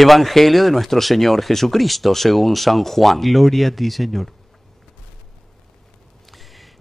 Evangelio de nuestro Señor Jesucristo, según San Juan. Gloria a ti, Señor.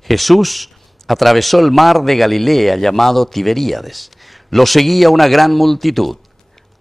Jesús atravesó el mar de Galilea llamado Tiberíades. Lo seguía una gran multitud.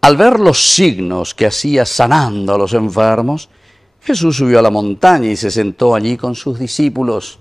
Al ver los signos que hacía sanando a los enfermos, Jesús subió a la montaña y se sentó allí con sus discípulos.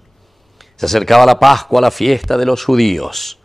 Se acercaba la Pascua, la fiesta de los judíos.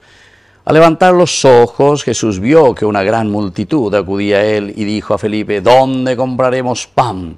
Al levantar los ojos, Jesús vio que una gran multitud acudía a él y dijo a Felipe, ¿dónde compraremos pan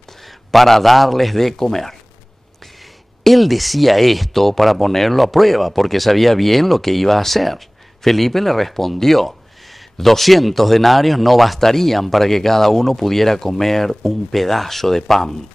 para darles de comer? Él decía esto para ponerlo a prueba, porque sabía bien lo que iba a hacer. Felipe le respondió, 200 denarios no bastarían para que cada uno pudiera comer un pedazo de pan.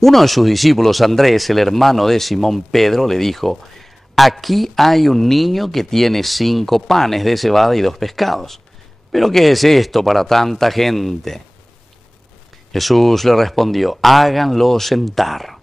Uno de sus discípulos, Andrés, el hermano de Simón Pedro, le dijo, aquí hay un niño que tiene cinco panes de cebada y dos pescados. ¿Pero qué es esto para tanta gente? Jesús le respondió, háganlo sentar.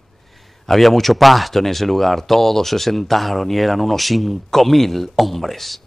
Había mucho pasto en ese lugar, todos se sentaron y eran unos cinco mil hombres.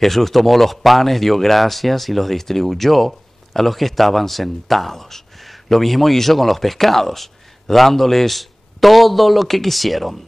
Jesús tomó los panes, dio gracias y los distribuyó a los que estaban sentados. Lo mismo hizo con los pescados, dándoles todo lo que quisieron.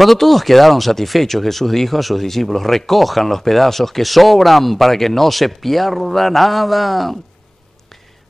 Cuando todos quedaron satisfechos, Jesús dijo a sus discípulos, recojan los pedazos que sobran para que no se pierda nada.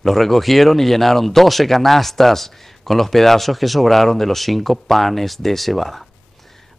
Los recogieron y llenaron doce canastas con los pedazos que sobraron de los cinco panes de cebada.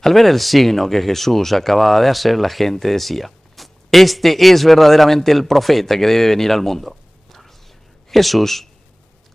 Al ver el signo que Jesús acababa de hacer, la gente decía, este es verdaderamente el profeta que debe venir al mundo. Jesús,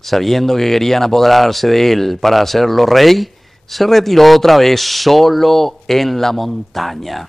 sabiendo que querían apoderarse de él para hacerlo rey, se retiró otra vez solo en la montaña.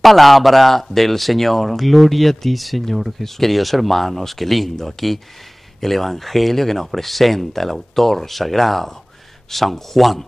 Palabra del Señor. Gloria a ti, Señor Jesús. Queridos hermanos, qué lindo aquí el Evangelio que nos presenta el autor sagrado, San Juan.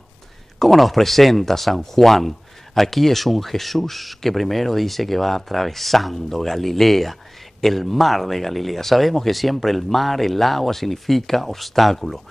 ¿Cómo nos presenta San Juan? Aquí es un Jesús que primero dice que va atravesando Galilea, el mar de Galilea. Sabemos que siempre el mar, el agua significa obstáculo,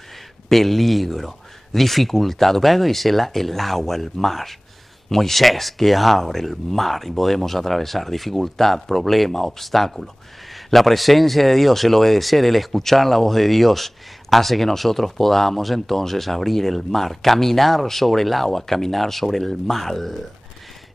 peligro dificultad. Pero dice el agua, el mar. Moisés que abre el mar y podemos atravesar. Dificultad, problema, obstáculo. La presencia de Dios, el obedecer, el escuchar la voz de Dios, hace que nosotros podamos entonces abrir el mar, caminar sobre el agua, caminar sobre el mal.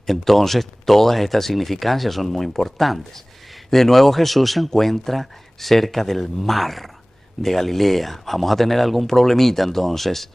Entonces, todas estas significancias son muy importantes. De nuevo Jesús se encuentra cerca del mar de Galilea. Vamos a tener algún problemita entonces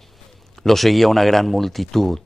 lo seguía una gran multitud.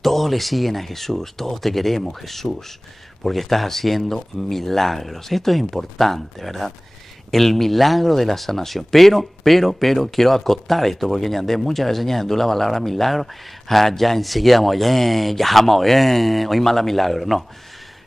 Todos le siguen a Jesús, todos te queremos Jesús, porque estás haciendo milagros. Esto es importante, ¿verdad? El milagro de la sanación. Pero, pero, pero, quiero acotar esto, porque ya muchas veces ya la palabra milagro, ah, ya enseguida, ya jamás, hoy mala milagro. No,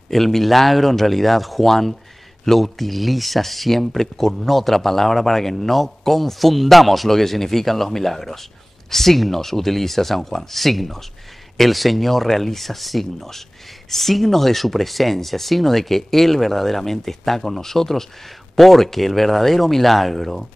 el milagro en realidad Juan lo utiliza siempre con otra palabra para que no confundamos lo que significan los milagros. Signos utiliza San Juan, signos. El Señor realiza signos, signos de su presencia, signos de que Él verdaderamente está con nosotros, porque el verdadero milagro,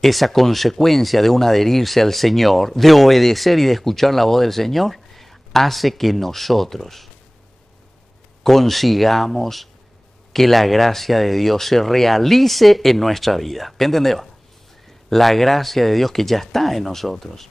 esa consecuencia de un adherirse al Señor, de obedecer y de escuchar la voz del Señor, hace que nosotros consigamos que la gracia de Dios se realice en nuestra vida. ¿Entendés? La gracia de Dios que ya está en nosotros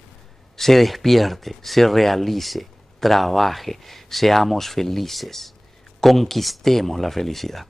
se despierte, se realice, trabaje, seamos felices, conquistemos la felicidad.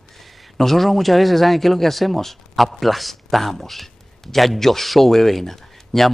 Nosotros muchas veces, ¿saben qué es lo que hacemos? Aplastamos. Ya yo soy bebena, ya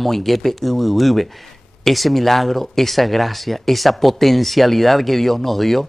ese milagro, esa gracia, esa potencialidad que Dios nos dio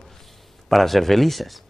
para ser felices.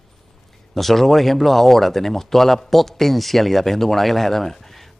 Nosotros, por ejemplo, ahora tenemos toda la potencialidad,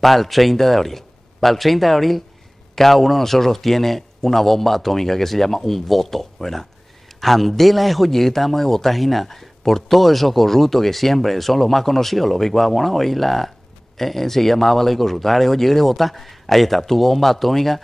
para el 30 de abril. Para el 30 de abril, cada uno de nosotros tiene una bomba atómica que se llama un voto, ¿verdad? Andela es estamos de votar por todos esos corruptos que siempre son los más conocidos, los bueno, hoy la eh, se llamaba la corrupta, ahora ahí está, tu bomba atómica,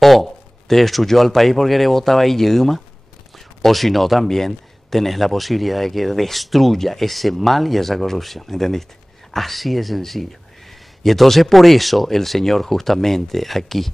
o te destruyó al país porque eres votaba ahí o si no también tenés la posibilidad de que destruya ese mal y esa corrupción, ¿entendiste? Así de sencillo. Y entonces por eso el Señor justamente aquí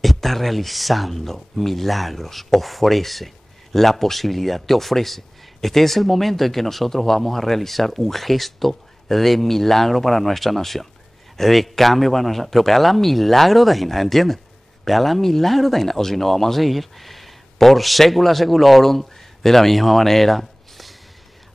está realizando milagros, ofrece la posibilidad, te ofrece. Este es el momento en que nosotros vamos a realizar un gesto de milagro para nuestra nación, de cambio para nuestra Pero pega la milagro de Gina, ¿entienden? Pega la milagro de Gina, o si no vamos a seguir por secula seculorum de la misma manera.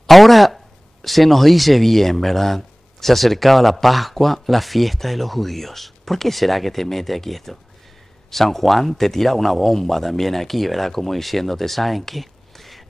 Ahora se nos dice bien, ¿verdad? Se acercaba la Pascua, la fiesta de los judíos. ¿Por qué será que te mete aquí esto? San Juan te tira una bomba también aquí, ¿verdad? Como diciéndote, ¿saben qué?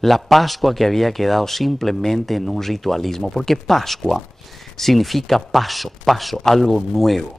La Pascua que había quedado simplemente en un ritualismo, porque Pascua significa paso, paso, algo nuevo.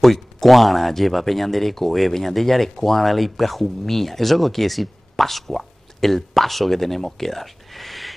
Hoy cuana lleva peñandere coe, peñandere yarecuana, la ipajumía. Eso es lo que quiere decir Pascua, el paso que tenemos que dar.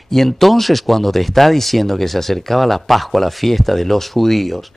Y entonces cuando te está diciendo que se acercaba la Pascua, la fiesta de los judíos,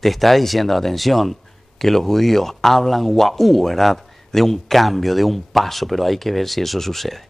te está diciendo, atención, que los judíos hablan guau, ¿verdad? De un cambio, de un paso, pero hay que ver si eso sucede.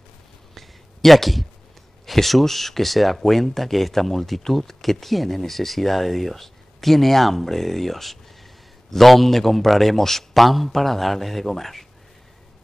Y aquí, Jesús que se da cuenta que esta multitud que tiene necesidad de Dios, tiene hambre de Dios, ¿dónde compraremos pan para darles de comer?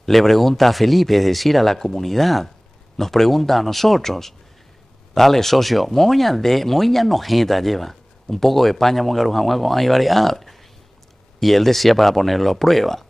Le pregunta a Felipe, es decir, a la comunidad, nos pregunta a nosotros, dale socio, moña de, moña nojeta lleva, un poco de paña, mongarujamueco, ahí varias y él decía para ponerlo a prueba.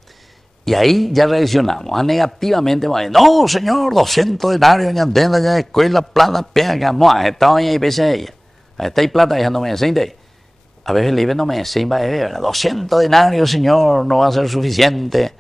Y ahí ya reaccionamos, a negativamente, no, señor, 200 denarios, ya entienda, ya escuela, plata, pega, moa, esta oña y pese a ella. Esta hay plata, ya no me A veces le no me ¿verdad? 200 denarios, señor, no va a ser suficiente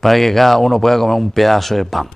para que cada uno pueda comer un pedazo de pan.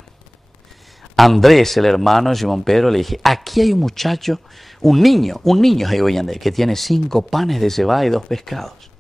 Andrés, el hermano de Simón Pedro, le dije, aquí hay un muchacho, un niño, un niño, que tiene cinco panes de cebada y dos pescados.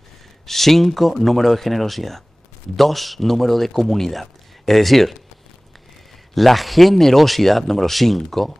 Cinco, número de generosidad. Dos, número de comunidad. Es decir, la generosidad, número cinco,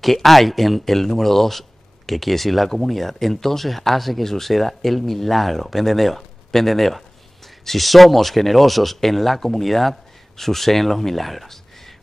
que hay en el número dos, que quiere decir la comunidad, entonces hace que suceda el milagro. ¿Pendendeba? ¿Pendendeba? Si somos generosos en la comunidad, suceden los milagros.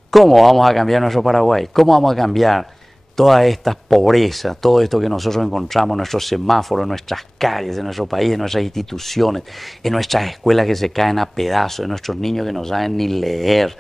¿Cómo vamos a cambiar nuestro Paraguay? ¿Cómo vamos a cambiar toda esta pobreza, todo esto que nosotros encontramos en nuestros semáforos, en nuestras calles, en nuestro país, en nuestras instituciones, en nuestras escuelas que se caen a pedazos, en nuestros niños que no saben ni leer,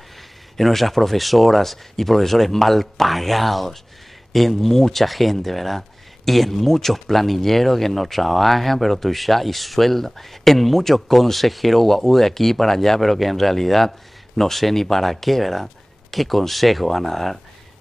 en nuestras profesoras y profesores mal pagados, en mucha gente, ¿verdad? Y en muchos planilleros que no trabajan, pero tú ya y sueldo, en muchos consejeros guau de aquí para allá, pero que en realidad no sé ni para qué, ¿verdad? ¿Qué consejo van a dar?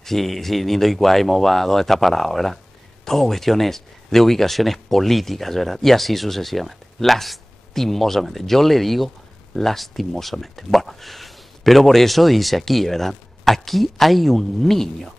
si, si Nindo Guaymo va, dónde está parado, ¿verdad? Todo cuestiones de ubicaciones políticas, ¿verdad? Y así sucesivamente. Lastimosamente. Yo le digo lastimosamente. Bueno, pero por eso dice aquí, ¿verdad? Aquí hay un niño.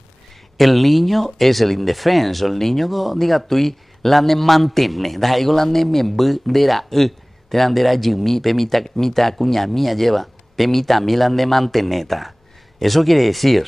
El niño es el indefenso. El niño, diga tú, la ne mantene. Da la ne me dera e. Terandera jimi, pemita, mita cuña mía lleva. Pemita mi la ne manteneta. Eso quiere decir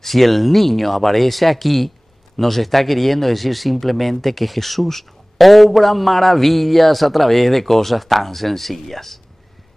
si el niño aparece aquí, nos está queriendo decir simplemente que Jesús obra maravillas a través de cosas tan sencillas.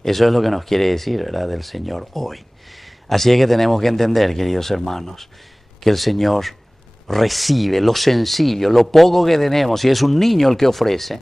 Eso es lo que nos quiere decir, ¿verdad?, del Señor hoy. Así es que tenemos que entender, queridos hermanos, que el Señor recibe lo sencillo, lo poco que tenemos, y es un niño el que ofrece,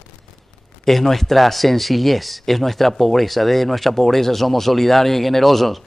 es nuestra sencillez, es nuestra pobreza. De nuestra pobreza somos solidarios y generosos.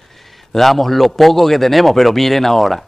Damos lo poco que tenemos, pero miren ahora,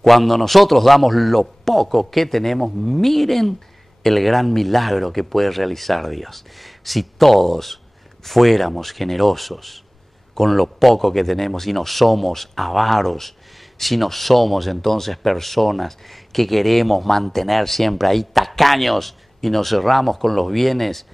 cuando nosotros damos lo poco que tenemos, miren el gran milagro que puede realizar Dios. Si todos fuéramos generosos con lo poco que tenemos y no somos avaros, si no somos entonces personas que queremos mantener siempre ahí tacaños y nos cerramos con los bienes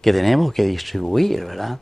que tenemos que distribuir, ¿verdad?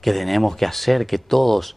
Que tenemos que hacer que todos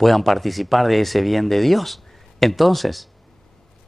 puedan participar de ese bien de Dios. Entonces,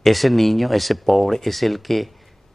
ese niño, ese pobre, es el que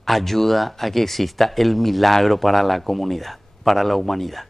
ayuda a que exista el milagro para la comunidad, para la humanidad.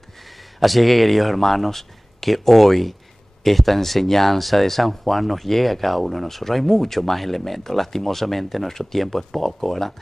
Así que, queridos hermanos, que hoy esta enseñanza de San Juan nos llegue a cada uno de nosotros. Hay muchos más elementos. Lastimosamente nuestro tiempo es poco, ¿verdad?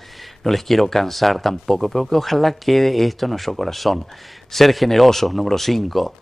No les quiero cansar tampoco, pero que ojalá quede esto en nuestro corazón. Ser generosos, número cinco.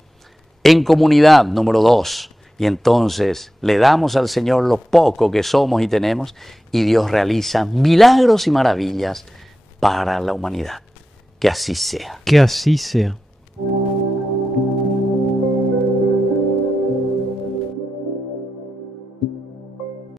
En comunidad, número dos. Y entonces le damos al Señor lo poco que somos y tenemos y Dios realiza milagros y maravillas para la humanidad. Que así sea. Que así sea.